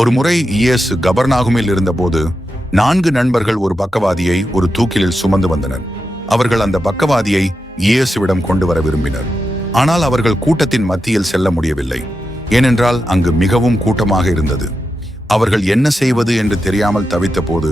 ஒரு முறை இயேசு கபர்நாகுமில் இருந்தபோது நான்கு நண்பர்கள் ஒரு பக்கவாதியை ஒரு தூக்கிலில் சுமந்து வந்தனர். அவர்கள் அந்த பக்கவாதியை இயேசுவிடம் கொண்டு வர விரும்பினர். ஆனால் அவர்கள் கூட்டத்தின் மத்தியில் செல்ல முடியவில்லை. ஏனென்றால் அங்கு மிகவும் கூட்டமாக இருந்தது. அவர்கள் என்ன செய்வது என்று தெரியாமல் தவித்தபோது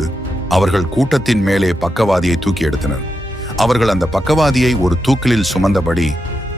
அவர்கள் கூட்டத்தின் மேலே பக்கவாதியை தூக்கி எடுத்தனர். அவர்கள் அந்த பக்கவாதியை ஒரு தூக்கிலில் சுமந்தபடி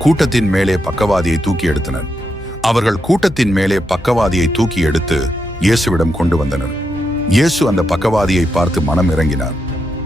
கூட்டத்தின் மேலே பக்கவாதியை தூக்கி எடுத்தனர். அவர்கள் கூட்டத்தின் மேலே பக்கவாதியை தூக்கி எடுத்து இயேசுவிடம் கொண்டு வந்தனர். இயேசு அந்த பக்கவாதியை பார்த்து மனம் இறங்கினார்.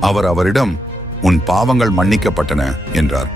அவர் அவரிடம் உன் பாவங்கள் மன்னிக்கப்பட்டன என்றார்.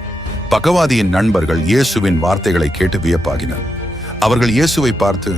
பக்கவாதியின் நண்பர்கள் இயேசுவின் வார்த்தைகளை கேட்டு வியப்பாகினர். அவர்கள் இயேசுவை பார்த்து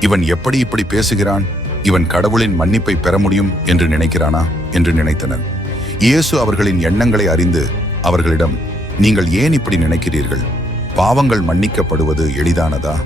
இவன் எப்படி இப்படி பேசுகிறான்? இவன் கடவுளின் மன்னிப்பை பெற முடியும் என்று நினைக்கிறானா? என்று நினைத்தனர். இயேசு அவர்களின் எண்ணங்களை அறிந்து அவர்களிடம் நீங்கள் ஏன் இப்படி நினைக்கிறீர்கள்? பாவங்கள் மன்னிக்கப்படுவது எளிதானதா?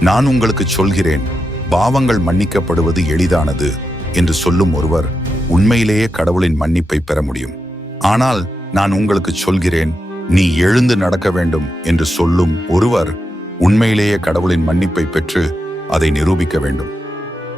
நான் உங்களுக்கு சொல்கிறேன். பாவங்கள் மன்னிக்கப்படுவது எளிதானது என்று சொல்லும் ஒருவர் உண்மையிலேயே கடவுளின் மன்னிப்பை பெற முடியும். ஆனால் நான் உங்களுக்கு சொல்கிறேன் நீ எழுந்து நடக்க வேண்டும் என்று சொல்லும் ஒருவர் உண்மையிலேயே கடவுளின் மன்னிப்பை பெற்று அதை நிரூபிக்க வேண்டும்.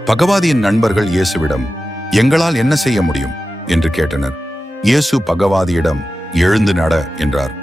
பகவாதியின் நண்பர்கள் இயேசுவிடம் எங்களால் என்ன செய்ய முடியும்? என்று கேட்டனர். இயேசு பகவாதியிடம் எழுந்து நட என்றார்.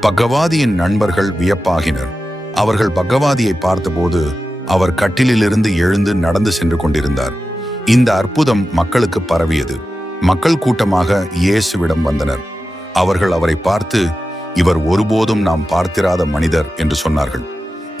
பகவாதியின் நண்பர்கள் வியப்பாகினர். அவர்கள் பகவாதியை பார்த்தபோது அவர் கட்டிலிலிருந்து எழுந்து நடந்து சென்று கொண்டிருந்தார். இந்த அற்புதம் மக்களுக்கு பரவியது. மக்கள் கூட்டமாக இயேசுவிடம் வந்தனர். அவர்கள் அவரை பார்த்து இவர் ஒருபோதும் நாம் பார்த்திராத மனிதர் என்று சொன்னார்கள்.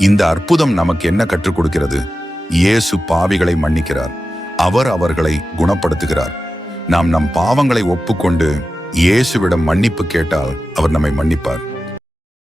இந்த அற்புதம் நமக்கு என்ன கற்றுக் கொடுக்கிறது? இயேசு பாவிகளை மன்னிக்கிறார். அவர் அவர்களை குணப்படுத்துகிறார். நாம் நம் பாவங்களை ஒப்புக்கொண்டு இயேசுவிடம் மன்னிப்பு கேட்டால் அவர் நம்மை மன்னிப்பார்.